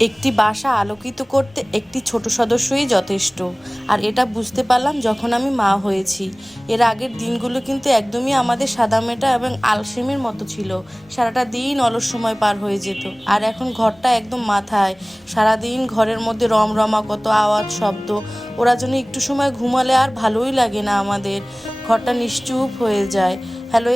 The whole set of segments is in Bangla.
একটি বাসা আলোকিত করতে একটি ছোট সদস্যই যথেষ্ট। আর এটা বুঝতে পারলাম যখন আমি মা হয়েছি। এর আগের দিনগুলো কিন্তু একদমই আমাদের সাদামেটা এবং আলসেমের মতো ছিল। সারাটা দিন অলস সময় পার হয়ে যেত। আর এখন ঘরটা একদম মাথায়। সারাদিন ঘরের মধ্যে রমরমা কত আওয়াজ, শব্দ। ওরা যেন একটু সময় ঘুমালে আর ভালোই লাগে না আমাদের। ঘরটা নিশ্চুপ হয়ে যায়। হ্যালো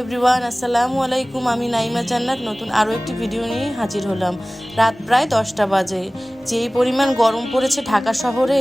এভরিওয়ান আসসালামু আলাইকুম আমি নাইমা জান্নাত, নতুন আরও একটি ভিডিও নিয়ে হাজির হলাম। রাত প্রায় দশটা বাজে। যেই পরিমাণ গরম পড়েছে ঢাকা শহরে,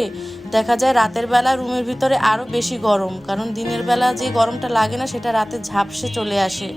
দেখা যায় রাতের বেলা রুমের ভিতরে আরও বেশি গরম, কারণ দিনের বেলা যে গরমটা লাগে না, সেটা রাতে ঝাপসে চলে আসে।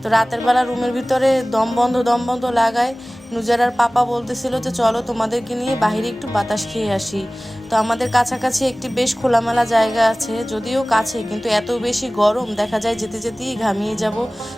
তো রাতের বেলা রুমের ভিতরে দম বন্ধ দম বন্ধ লাগায় নুজারার পাপা বলতেছিল যে, চলো তোমাদেরকে নিয়ে বাইরে একটু বাতাস খেয়ে আসি। তো আমাদের কাছাকাছি একটি বেশ খোলামেলা জায়গা আছে, যদিও কাছে, কিন্তু এত বেশি গরম, দেখা যায় যেতে যেতেই ঘামিয়ে যাব।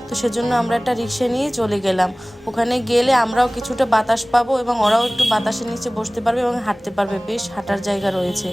তো সেজন্য আমরা একটা রিক্সা নিয়ে চলে গেলাম। ওখানে গেলে আমরাও কিছুটা বাতাস পাবো এবং ওরাও একটু বাতাসের নিচে বসতে পারবে এবং হাঁটতে পারবে। বেশ হাঁটার জায়গা রয়েছে।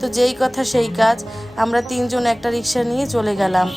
তো যেই কথা সেই কাজ, আমরা তিনজন একটা রিক্সা নিয়ে চলে গেলাম।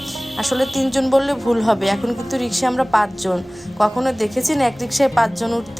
আসলে তিনজন বললে ভুল হবে, এখন কিন্তু রিক্সা আমরা পাঁচজন। কখনো দেখেছেন এক রিক্সায় পাঁচজন উঠতে?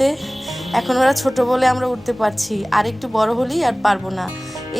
এখন ওরা ছোট বলে আমরা উঠতে পারছি। আর একটু বড় হলেই আর পারব না।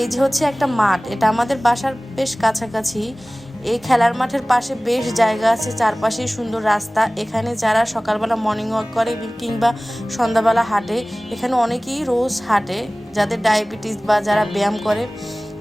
এই যে হচ্ছে একটা মাঠ, এটা আমাদের বাসার বেশ কাছাকাছি। এই খেলার মাঠের পাশে বেশ জায়গা আছে, চারপাশেই সুন্দর রাস্তা। এখানে যারা সকালবেলা মর্নিং ওয়াক করে কিংবা সন্ধ্যাবেলা হাঁটে, এখানে অনেকেই রোজ হাঁটে, যাদের ডায়াবেটিস বা যারা ব্যায়াম করে।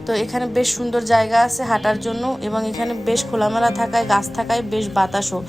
তো এখানে বেশ সুন্দর জায়গা আছে হাঁটার জন্য এবং এখানে বেশ খোলামেলা থাকায়, গাছ থাকায় বেশ বাতাসও।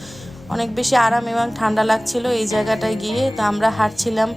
অনেক বেশি আরাম এবং ঠান্ডা লাগছিল এই জায়গাটায় গিয়ে। তো আমরা হাঁটছিলাম।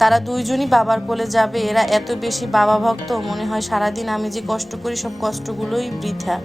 তারা দুইজনই বাবার কোলে যাবে। এরা এত বেশি বাবা ভক্ত, মনে হয় সারাদিন আমি যে কষ্ট করি সব কষ্টগুলোই বৃথা।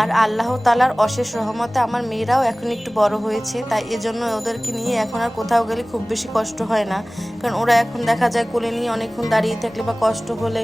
আর আল্লাহ তালার অশেষ রহমতে আমার মেয়েরাও এখন একটু বড় হয়েছে, তাই এজন্য ওদেরকে নিয়ে এখন আর কোথাও গেলে খুব বেশি কষ্ট হয় না। কারণ ওরা এখন দেখা যায় কোলে নিয়ে অনেকক্ষণ দাঁড়িয়ে থাকলে বা কষ্ট হলে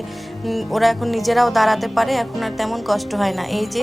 ওরা এখন নিজেরাও দাঁড়াতে পারে, এখন আর তেমন কষ্ট হয় না। এই যে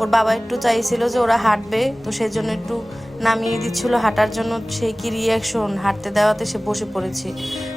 ওর বাবা একটু চাইছিল যে ওরা হাঁটবে, তো সেই জন্য একটু নামিয়ে দিচ্ছিল হাঁটার জন্য। সে কি রিয়াকশন হাঁটতে দেওয়াতে সে বসে পড়েছে।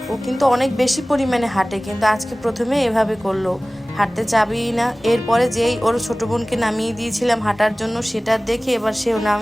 ও কিন্তু অনেক বেশি পরিমাণে হাঁটে, কিন্তু আজকে প্রথমে এভাবে করল। হাঁটতে চাবেই না। এরপরে যেই ওর ছোটো বোনকে নামিয়ে দিয়েছিলাম হাঁটার জন্য, সেটা দেখে এবার সেও নাম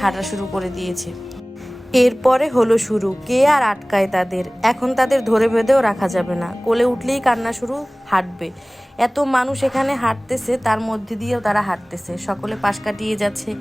হাঁটা শুরু করে দিয়েছে। এরপরে হলো শুরু। কে আর আটকায় তাদের? এখন তাদের ধরে বেঁধেও রাখা যাবে না। কোলে উঠলেই কান্না শুরু, হাঁটবে। এত মানুষ এখানে হাঁটতেছে, তার মধ্যে দিয়েও তারা হাঁটতেছে। সকলে পাশ কাটিয়ে যাচ্ছে।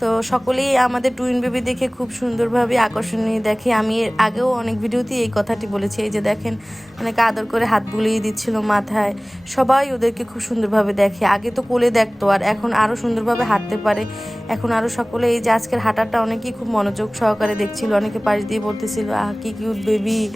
তো সকলেই আমাদের টুইন বেবি দেখে খুব সুন্দরভাবে আকর্ষণীয় দেখে। আমি এর আগেও অনেক ভিডিওতেই এই কথাটি বলেছি। এই যে দেখেন, অনেকে আদর করে হাত বুলিয়ে দিচ্ছিল মাথায়। সবাই ওদেরকে খুব সুন্দরভাবে দেখে। আগে তো কোলে দেখতো, আর এখন আরও সুন্দরভাবে হাঁটতে পারে। এখন আরও সকলে এই যে আজকের হাঁটাটা অনেকেই খুব মনোযোগ সহকারে দেখছিল। অনেকে পাশ দিয়ে বলতেছিল, আহ, কি কিউট বেবি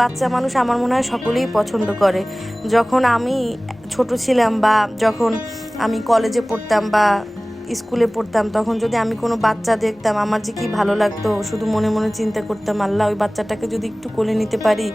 বাচ্চা মানুষ আমার মনে হয় সকলেই পছন্দ করে। যখন আমি ছোট ছিলাম বা যখন আমি কলেজে পড়তাম বা স্কুলে পড়তাম, তখন যদি আমি কোনো বাচ্চা দেখতাম, আমার যে কি ভালো লাগতো, শুধু মনে মনে চিন্তা করতাম, আল্লাহ, ওই বাচ্চাটাকে যদি একটু কোলে নিতে পারি।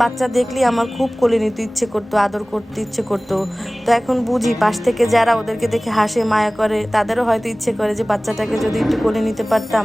বাচ্চা দেখলেই আমার খুব কোলে নিতে ইচ্ছে করতো, আদর করতে ইচ্ছে করতো। তো এখন বুঝি, পাশ থেকে যারা ওদেরকে দেখে হাসে, মায়া করে, তাদেরও হয়তো ইচ্ছে করে যে বাচ্চাটাকে যদি একটু কোলে নিতে পারতাম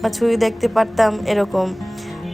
বা ছুঁয়ে দেখতে পারতাম, এরকম।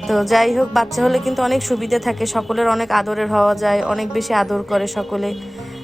তো যাই হোক, বাচ্চা হলে কিন্তু অনেক সুবিধা থাকে, সকলের অনেক আদরের হওয়া যায়, অনেক বেশি আদর করে সকলে।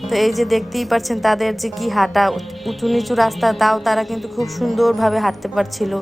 তো এই যে দেখতেই পাচ্ছেন তাদের যে কি হাঁটা উঁচু নিচু রাস্তা, তাও তারা কিন্তু খুব সুন্দরভাবে হাঁটতে পারছিল।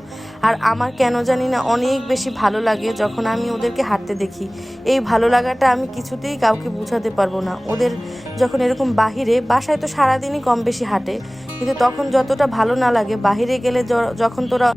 আর আমার কেন জানি না অনেক বেশি ভালো লাগে যখন আমি ওদেরকে হাঁটতে দেখি। এই ভালো লাগাটা আমি কিছুতেই কাউকে বোঝাতে পারব না। ওদের যখন এরকম বাহিরে, বাসায় তো সারাদিনই কম বেশি হাঁটে, কিন্তু তখন যতটা ভালো না লাগে, বাহিরে গেলে যখন তোরা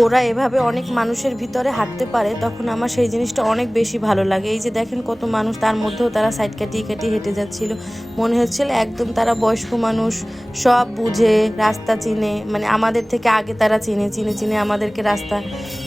ওরা এভাবে অনেক মানুষের ভিতরে হাঁটতে পারে, তখন আমার সেই জিনিসটা অনেক বেশি ভালো লাগে। এই যে দেখেন কত মানুষ, তার মধ্যেও তারা সাইড কাটিয়ে কাটিয়ে হেঁটে যাচ্ছিল। মনে হচ্ছিল একদম তারা বয়স্ক মানুষ, সব বুঝে, রাস্তা চিনে মানে আমাদের থেকে আগে তারা চিনে চিনে চিনে আমাদেরকে রাস্তা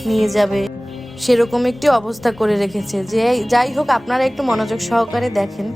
নিয়ে যাবে। সেরকম একটি অবস্থা করে রেখেছে যে যাই হোক, আপনারা একটু মনোযোগ সহকারে দেখেন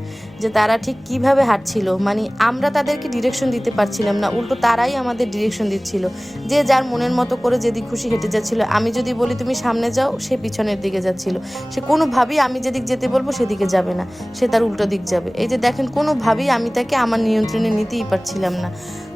যে তারা ঠিক কীভাবে হাঁটছিল। মানে আমরা তাদেরকে ডিরেকশন দিতে পারছিলাম না, উল্টো তারাই আমাদের ডিরেকশন দিচ্ছিল। যে যার মনের মতো করে যেদিক খুশি হেঁটে যাচ্ছিল। আমি যদি বলি, তুমি সামনে যাও, সে পিছনের দিকে যাচ্ছিল। সে কোনোভাবেই আমি যেদিক যেতে বলব, সেদিকে যাবে না। সে তার উল্টো দিক যাবে। এই যে দেখেন, কোনোভাবেই আমি তাকে আমার নিয়ন্ত্রণে নিতেই পারছিলাম না।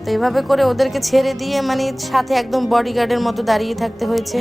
তো এভাবে করে ওদেরকে ছেড়ে দিয়ে মানে সাথে একদম বডিগার্ডের মতো দাঁড়িয়ে থাকতে হয়েছে।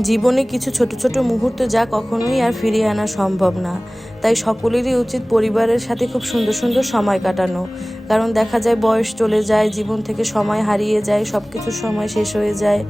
জীবনে কিছু ছোট ছোট মুহূর্ত যা কখনোই আর ফিরিয়ে আনা সম্ভব না। তাই সকলেরই উচিত পরিবারের সাথে খুব সুন্দর সুন্দর সময় কাটানো। কারণ দেখা যায় বয়স চলে যায়, জীবন থেকে সময় হারিয়ে যায় সব কিছুর সময় শেষ হয়ে যায়।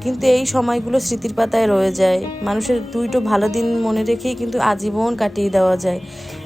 কিন্তু এই সময়গুলো স্মৃতির পাতায় রয়ে যায়। মানুষের দুইটো ভালো দিন মনে রেখেই কিন্তু আজীবন কাটিয়ে দেওয়া যায়।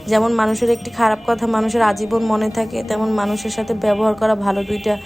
যেমন মানুষের একটি খারাপ কথা মানুষের আজীবন মনে থাকে, তেমন মানুষের সাথে ব্যবহার করা ভালো দুইটা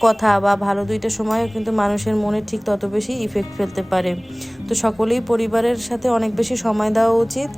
কথা বা ভালো দুইটা সময়ও কিন্তু মানুষের মনে ঠিক তত বেশি ইফেক্ট ফেলতে পারে। তো সকলেই পরিবারের সাথে অনেক বেশি সময় দেওয়া উচিত।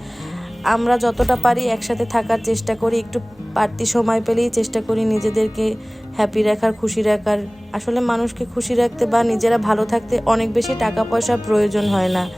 আমরা যতটা পারি একসাথে থাকার চেষ্টা করি, একটু বাড়তি সময় পেলেই চেষ্টা করি নিজেদেরকে হ্যাপি রাখার, খুশি রাখার। আসলে মানুষকে খুশি রাখতে বা নিজেরা ভালো থাকতে অনেক বেশি টাকা পয়সার প্রয়োজন হয় না।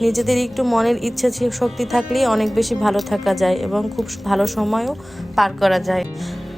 নিজেদের একটু মনের ইচ্ছা শক্তি থাকলেই অনেক বেশি ভালো থাকা যায় এবং খুব ভালো সময়ও পার করা যায়।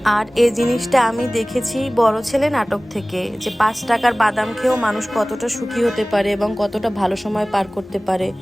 আর এই জিনিসটা আমি দেখেছি বড় ছেলে নাটক থেকে, যে পাঁচ টাকার বাদাম খেয়েও মানুষ কতটা সুখী হতে পারে এবং কতটা ভালো সময় পার করতে পারে।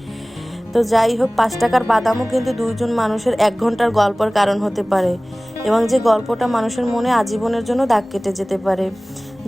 তো যাই হোক, পাঁচ টাকার বাদামও কিন্তু দুইজন মানুষের এক ঘণ্টার গল্পের কারণ হতে পারে এবং যে গল্পটা মানুষের মনে আজীবনের জন্য দাগ কেটে যেতে পারে।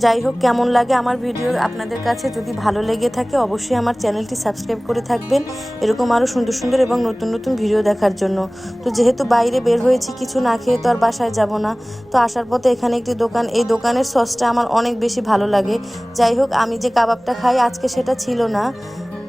যাই হোক, কেমন লাগে আমার ভিডিও আপনাদের কাছে? যদি ভালো লেগে থাকে, অবশ্যই আমার চ্যানেলটি সাবস্ক্রাইব করে থাকবেন। এরকম আরও সুন্দর সুন্দর এবং নতুন নতুন ভিডিও দেখার জন্য। তো যেহেতু বাইরে বের হয়েছি, কিছু না খেয়ে তো আর বাসায় যাব না। তো আসার পথে এখানে একটি দোকান। এই দোকানের সসটা আমার অনেক বেশি ভালো লাগে। যাই হোক, আমি যে কাবাবটা খাই, আজকে সেটা ছিল না।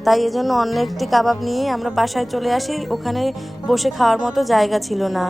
তাই এজন্য অন্য একটি কাবাব নিয়ে আমরা বাসায় চলে আসি। ওখানে বসে খাওয়ার মতো জায়গা ছিল না।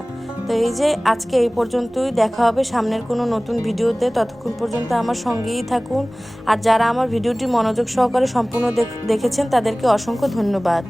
তো এই যে আজকে এই পর্যন্তই। দেখা হবে সামনের কোনো নতুন ভিডিওতে। ততক্ষণ পর্যন্ত আমার সঙ্গেই থাকুন। আর যারা আমার ভিডিওটি মনোযোগ সহকারে সম্পূর্ণ দেখেছেন, তাদেরকে অসংখ্য ধন্যবাদ।